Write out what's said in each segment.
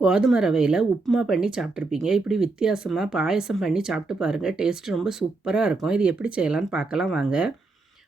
கோதுமை ரவையில் உப்புமா பண்ணி சாப்பிட்ருப்பீங்க இப்படி வித்தியாசமாக பாயசம் பண்ணி சாப்பிட்டு பாருங்கள் டேஸ்ட் ரொம்ப சூப்பராக இருக்கும். இது எப்படி செய்யலான்னு பார்க்கலாம் வாங்க.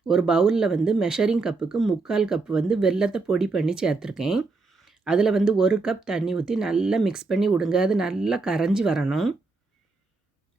ஒரு பவுலில் வந்து மெஷரிங் கப்புக்கு முக்கால் கப்பு வந்து வெல்லத்தை பொடி பண்ணி சேர்த்துருக்கேன். அதில் வந்து ஒரு கப் தண்ணி ஊற்றி நல்லா மிக்ஸ் பண்ணி விடுங்க. அது நல்லா கரைஞ்சி வரணும்.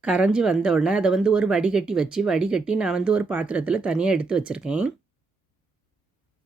கரைஞ்சி வந்த உடனே அதை வந்து ஒரு வடிகட்டி வச்சு வடிகட்டி நான் வந்து ஒரு பாத்திரத்தில் தனியாக எடுத்து வச்சுருக்கேன்.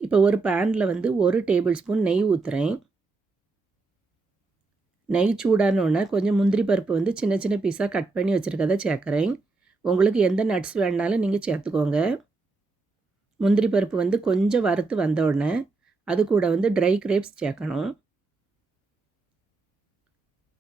இப்போ ஒரு பேனில் வந்து ஒரு டேபிள் ஸ்பூன் நெய் ஊற்றுறேன் நெய் சூடானோடனே கொஞ்சம் முந்திரி பருப்பு வந்து சின்ன சின்ன பீஸாக கட் பண்ணி வச்சுருக்கதை சேர்க்குறேன். உங்களுக்கு எந்த நட்ஸ் வேணாலும் நீங்கள் சேர்த்துக்கோங்க. முந்திரி பருப்பு வந்து கொஞ்சம் வறுத்து வந்த உடனே அது கூட வந்து ட்ரை கிரேப்ஸ் சேர்க்கணும்.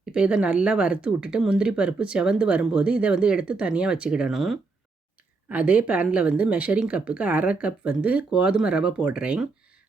இப்போ இதை நல்லா வறுத்து விட்டுட்டு முந்திரி பருப்பு செவந்து வரும்போது இதை வந்து எடுத்து தனியாக வச்சுக்கிடணும். அதே பேனில் வந்து மெஷரிங் கப்புக்கு அரை கப் வந்து கோதுமை ரவை போடுறேன்.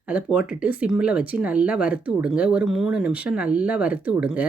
அதை போட்டுட்டு சிம்மில் வச்சு நல்லா வறுத்து விடுங்க. ஒரு மூணு நிமிஷம் நல்லா வறுத்து விடுங்க.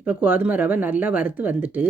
இப்போ கோதுமை ரவை நல்லா வறுத்து வந்துட்டு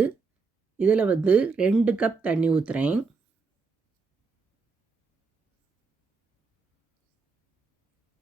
இதில் வந்து ரெண்டு கப் தண்ணி ஊற்றுறேன்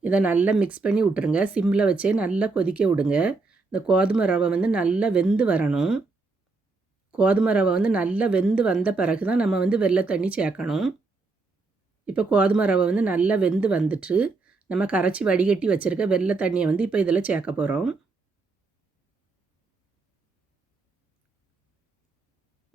இதை நல்லா மிக்ஸ் பண்ணி விட்டுருங்க. சிம்மில் வச்சே நல்லா கொதிக்க விடுங்க. இந்த கோதுமை ரவை வந்து நல்லா வெந்து வரணும். கோதுமை ரவை வந்து நல்லா வெந்து வந்த பிறகு தான் நம்ம வந்து வெள்ளை தண்ணி சேர்க்கணும். இப்போ கோதுமை ரவை வந்து நல்லா வெந்து வந்துட்டு நம்ம கரைச்சி வடிகட்டி வச்சுருக்க வெள்ளை தண்ணியை வந்து இப்போ இதில் சேர்க்க போகிறோம்.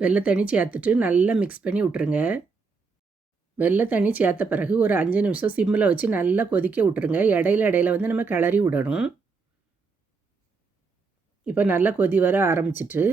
வெள்ளை தண்ணி சேர்த்துட்டு நல்லா மிக்ஸ் பண்ணி விட்ருங்க வெள்ளை தண்ணி சேர்த்த பிறகு ஒரு அஞ்சு நிமிஷம் சிம்மில் வச்சு நல்லா கொதிக்க விட்ருங்க இடையில இடையில வந்து நம்ம கிளறி விடணும். இப்போ நல்லா கொதி வர ஆரம்பிச்சிட்டு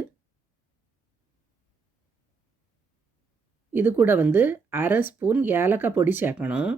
இது கூட வந்து அரை ஸ்பூன் ஏலக்காய் பொடி சேர்க்கணும்.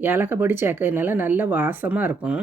ஏலக்காய் பொடி சேர்க்கறதுனால நல்ல வாசமாக இருக்கும்.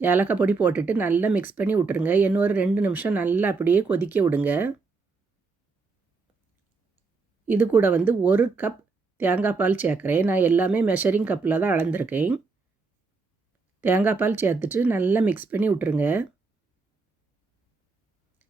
ஏலக்காய் பொடி போட்டுட்டு நல்லா மிக்ஸ் பண்ணி விட்ருங்க இன்னும் ஒரு ரெண்டு நிமிஷம் நல்லா அப்படியே கொதிக்க விடுங்க. இது கூட வந்து ஒரு கப் தேங்காய் பால் சேர்க்குறேன். நான் எல்லாமே மெஷரிங் கப்பில் தான் அளந்துருக்கேன். தேங்காய் பால் சேர்த்துட்டு நல்லா மிக்ஸ் பண்ணி விட்ருங்க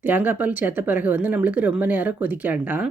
தேங்காய் பால் சேர்த்த பிறகு வந்து நம்மளுக்கு ரொம்ப நேரம் கொதிக்காண்டாம்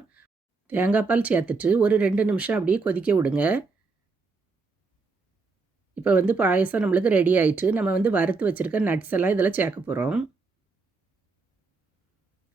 தேங்காய் பால் சேர்த்துட்டு ஒரு ரெண்டு நிமிஷம் அப்படியே கொதிக்க விடுங்க. இப்போ வந்து பாயசம் நம்மளுக்கு ரெடி ஆயிட்டு நம்ம வந்து வறுத்து வச்சுருக்க நட்ஸ் எல்லாம் இதில் சேர்க்க போகிறோம்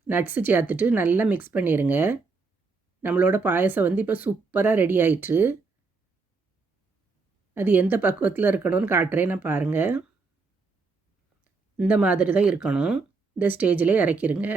நட்ஸு சேர்த்துட்டு நல்லா மிக்ஸ் பண்ணிடுங்க நம்மளோட பாயசம் வந்து இப்போ சூப்பராக ரெடி ஆயிட்டு அது எந்த பக்குவத்தில் இருக்கணும்னு காட்டுறேன் நான் பாருங்கள் இந்த மாதிரி தான் இருக்கணும். இந்த ஸ்டேஜில் இறக்கிருங்க.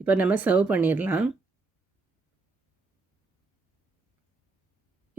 இப்போ நம்ம சர்வ் பண்ணிடலாம்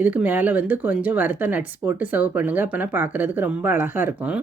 இதுக்கு மேலே வந்து கொஞ்சம் வறுத்த நட்ஸ் போட்டு சர்வ் பண்ணுங்கள் அப்போனா பார்க்குறதுக்கு ரொம்ப அழகாக இருக்கும்.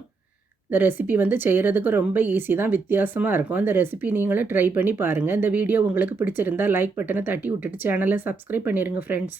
இந்த ரெசிபி வந்து செய்கிறதுக்கு ரொம்ப ஈஸி தான் வித்தியாசமாக இருக்கும். அந்த ரெசிபி நீங்களும் ட்ரை பண்ணி பாருங்கள் இந்த வீடியோ உங்களுக்கு பிடிச்சிருந்தா லைக் பட்டனை தட்டி விட்டுட்டு சேனலை சப்ஸ்கிரைப் பண்ணிடுங்க ஃப்ரெண்ட்ஸ்